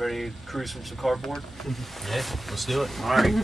Ready to cruise from some cardboard? Yeah, let's do it. All right.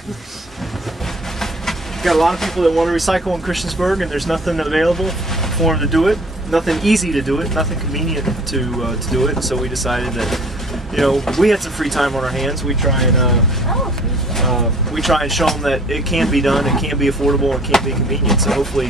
Got a lot of people that want to recycle in Christiansburg, and there's nothing available for them to do it. Nothing easy to do it. Nothing convenient to uh, to do it. So we decided that, you know, we had some free time on our hands. We try and uh, uh, we try and show them that it can be done. It can be affordable. and It can be convenient. So hopefully,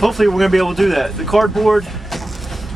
hopefully we're gonna be able to do that. The cardboard.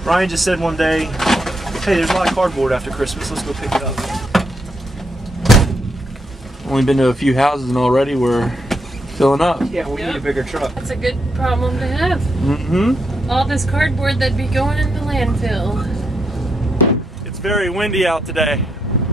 Ryan just said one day, "Hey, there's a lot of cardboard after Christmas. Let's go pick it up." Only been to a few houses and already we're filling up. Yeah, we need a bigger truck. That's a good problem to have. Mm-hmm. All this cardboard that'd be going in the landfill. It's very windy out today.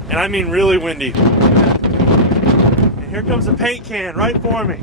And I mean really windy. And here comes a paint can right for me.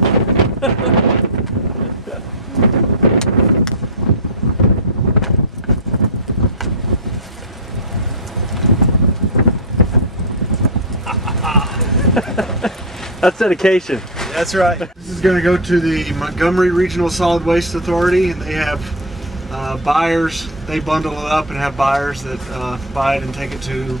That's dedication. That's right. This is going to go to the Montgomery Regional Solid Waste Authority, and they have uh, buyers. They bundle it up and have buyers that uh, buy it and take it to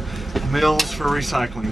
mills for recycling.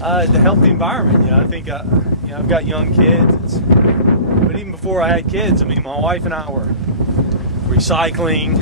Uh, to help the environment, you know, I think, uh, you know, I've got young kids. It's, but even before I had kids, I mean, my wife and I were recycling,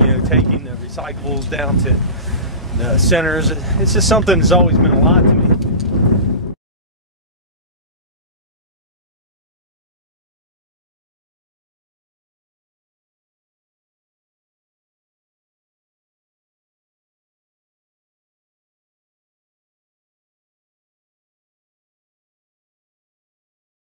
you know, taking the recyclables down to the centers. It's just something that's always been a lot to me.